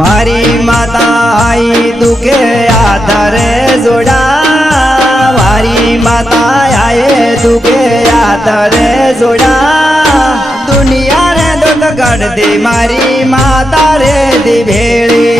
મારી માતા આઈ દુખે આધારે જોડા મારી માતા આયે દુખે આધારે જોડા દુનિયા રે દુઃખ ગઢતી મારી માતા રે દી ભેળી.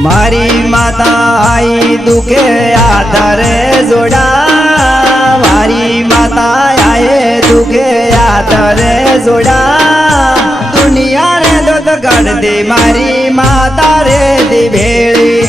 મારી માતા આઈ દુખે આધારે જોડા મારી માતા આયે દુખે જોડા. દુનિયા રે દોત દે મારી માતા રે દી ભેળી.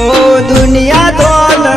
ઓ દુનિયા તો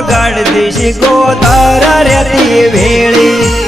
ગઢદી શીખો તર રેતી ભેળી.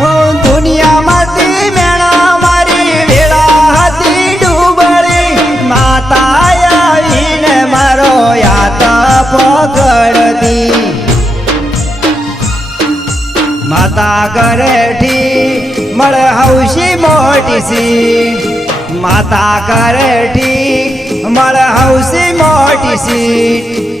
માતા કરેઠી મળે હૌશી મોટીસી. માતા કરેઠી મળે હૌશી મોટીસી.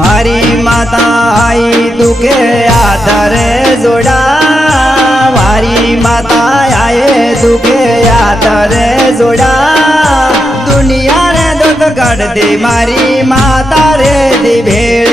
મારી માતા આઈ દુખે આધારે જોડા મારી માતા આયે દુખે આધારે જોડા દુનિયા રે દુઃખ કાઢ દે મારી માતા રે દી ભેળી.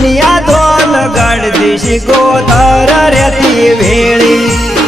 દુનિયા ધોલ ગણ દિશ ગોધર રેતી ભેળી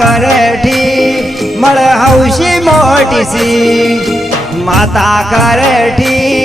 કરેઠી મળ હૌશી મોટીસી. માતા કરેઠી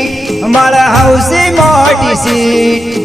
મળ હૌશી મોટીસી.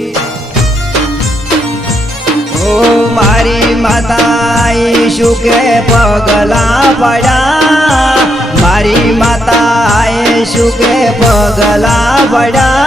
ઓ મારી માતા ઈશુ કે પગલા પડ્યા મારી માતા ઈશુ કે પગલા પડ્યા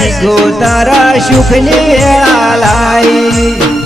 શીખો તારા સુખની વેળા લાઈ